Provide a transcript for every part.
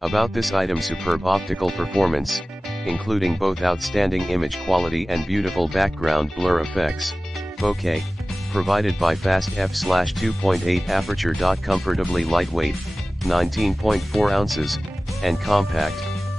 About this item superb optical performance, including both outstanding image quality and beautiful background blur effects, bokeh, provided by fast f/2.8 aperture. Comfortably lightweight, 19.4 ounces, and compact,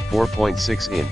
4.6 in.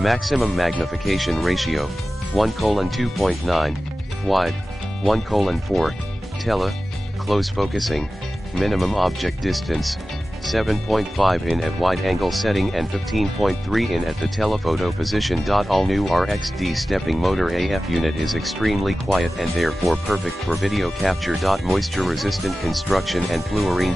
Maximum magnification ratio, 1 colon 2.9, wide, 1 colon 4, tele, close focusing, minimum object distance, 7.5 in at wide angle setting and 15.3 in at the telephoto position. All new RXD stepping motor AF unit is extremely quiet and therefore perfect for video capture. Moisture resistant construction and fluorine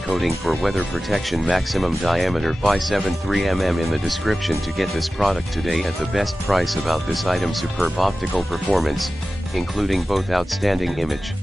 coating for weather protection maximum diameter 573 mm in the description to get this product today at the best price about this item superb optical performance, including both outstanding image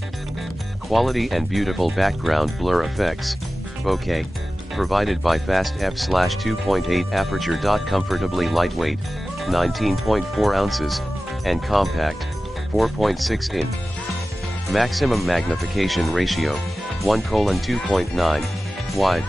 quality and beautiful background blur effects, bokeh, provided by Fast f/2.8 aperture. Comfortably lightweight, 19.4 ounces, and compact, 4.6 in. Maximum magnification ratio, 1 colon 2.9, wide,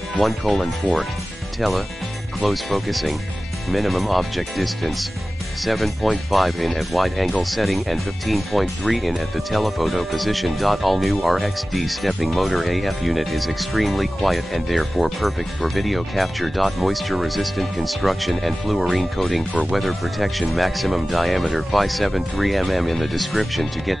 1 colon 4, tele, close focusing, minimum object distance, 7.5 in at wide angle setting and 15.3 in at the telephoto position. All new RXD stepping motor AF unit is extremely quiet and therefore perfect for video capture. Moisture resistant construction and fluorine coating for weather protection maximum diameter 573 mm in the description to get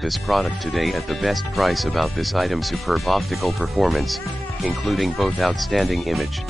this product today at the best price about this item superb optical performance, including both outstanding image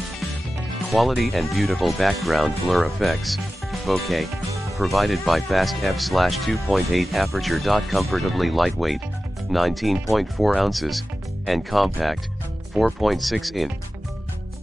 quality and beautiful background blur effects, bokeh, provided by Fast f/2.8 aperture. Comfortably lightweight, 19.4 ounces, and compact, 4.6 in.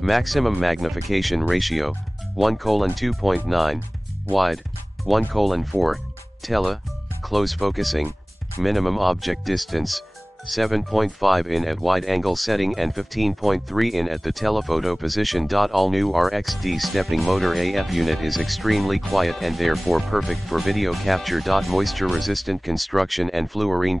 Maximum magnification ratio, 1 colon 2.9, wide, 1 colon 4, tele, close focusing, minimum object distance, 7.5 in at wide angle setting and 15.3 in at the telephoto position. All new RXD stepping motor AF unit is extremely quiet and therefore perfect for video capture. Moisture resistant construction and fluorine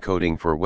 coating for